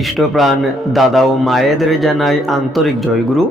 ইষ্টপ্রাণ দাদা ও মায়েদের জানাই আন্তরিক জয়গুরু।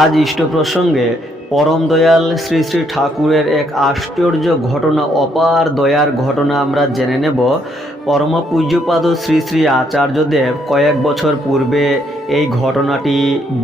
আজ ইষ্ট প্রসঙ্গে পরম দয়াল শ্রী শ্রী ঠাকুরের এক আশ্চর্য ঘটনা, অপার দয়ার ঘটনা আমরা জেনে নেব। পরম পূজ্যপাদ শ্রী শ্রী আচার্যদেব কয়েক বছর পূর্বে এই ঘটনাটি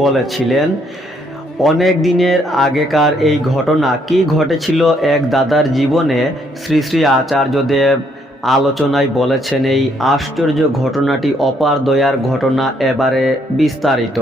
বলেছিলেন, অনেক দিনের আগেকার এই ঘটনা কি ঘটেছিল এক দাদার জীবনে? শ্রী শ্রী আচার্যদেব আলোচনায় বলেছেন এই আশ্চর্য ঘটনাটি অপার দয়ার ঘটনা এবারে বিস্তারিত।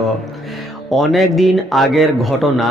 অনেক দিন আগের ঘটনা,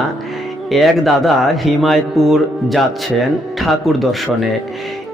এক দাদা হিমায়তপুর যাচ্ছেন ঠাকুর দর্শনে।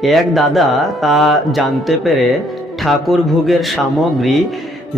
এক দাদা তা জানতে পেরে ঠাকুর ভোগের সামগ্রী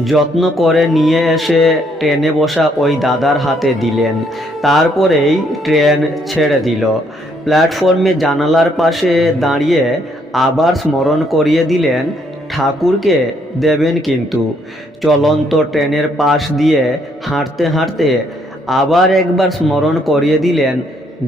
যত্ন করে নিয়ে এসে ট্রেনে বসা ওই দাদার হাতে দিলেন। তারপরেই ট্রেন ছেড়ে দিল। প্ল্যাটফর্মে জানালার পাশে দাঁড়িয়ে আবার স্মরণ করিয়ে দিলেন, ঠাকুরকে দেবেন কিন্তু। চলন্ত ট্রেনের পাশ দিয়ে হাঁটতে হাঁটতে আবার একবার স্মরণ করিয়ে দিলেন,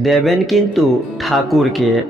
দেবেন কিন্তু ঠাকুরকে।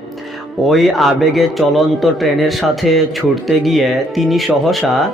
ওই আবেগে চলন্ত ট্রেনের সাথে ছুটতে গিয়ে তিনি সহসা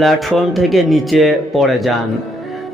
প্ল্যাটফর্ম থেকে নিচে পড়ে যান।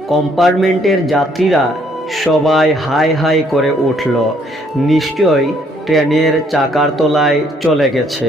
কম্পার্টমেন্টের যাত্রীরা সবাই হাই হাই করে উঠল। নিশ্চয়ই ট্রেনের চাকার তলায় চলে গেছে।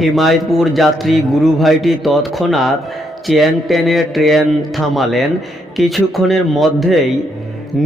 হিমায়তপুর যাত্রী গুরুভাইটি তৎক্ষণাৎ চেন টেনে ট্রেন থামালেন। কিছুক্ষণের মধ্যেই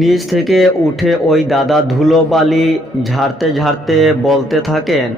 নিচ থেকে উঠে ওই দাদা ধুলোবালি ঝাড়তে ঝাড়তে বলতে থাকেন,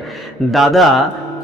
দাদা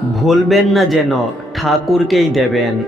ভুলবেন না যেন, ঠাকুরকেই দেবেন।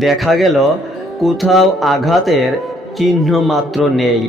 দেখা গেল, কোথাও আঘাতের চিহ্ন মাত্র নেই।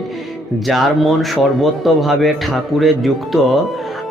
যার মন সর্বত্রভাবে ঠাকুরে যুক্ত,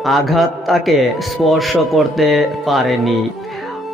আঘাত তাকে স্পর্শ করতে পারেনি।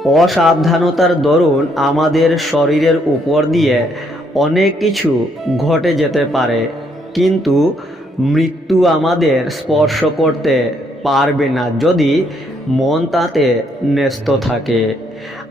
অসাবধানতার দরুন আমাদের শরীরের উপর দিয়ে অনেক কিছু ঘটে যেতে পারে। কিন্তু মৃত্যু আমাদের স্পর্শ করতে পারবে না যদি মন তাতে ন্যস্ত থাকে।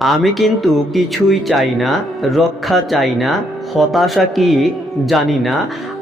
আমি কিন্তু কিছুই চাই না, রক্ষা চাই না, হতাশা কি জানি না,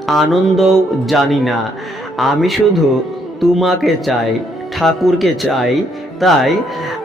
আনন্দও জানি না। আমি শুধু তোমাকে চাই, ঠাকুরকে চাই, তাই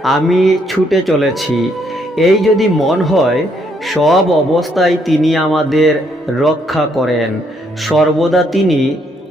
আমি ছুটে চলেছি। এই যদি মন হয়, সব অবস্থায় তিনি আমাদের রক্ষা করেন। সর্বদা তিনি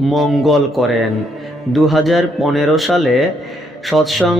মঙ্গল করেন। দু পনেরো সালে সৎসং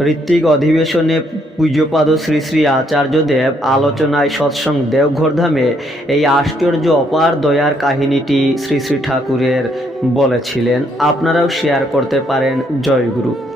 ঋত্বিক অধিবেশনে পূজ্যপাদ শ্রী শ্রী আচার্যদেব আলোচনায় সৎসং দেওঘরধামে এই আশ্চর্য অপার দয়ার কাহিনীটি শ্রী শ্রী ঠাকুরের বলেছিলেন। আপনারাও শেয়ার করতে পারেন। জয়গুরু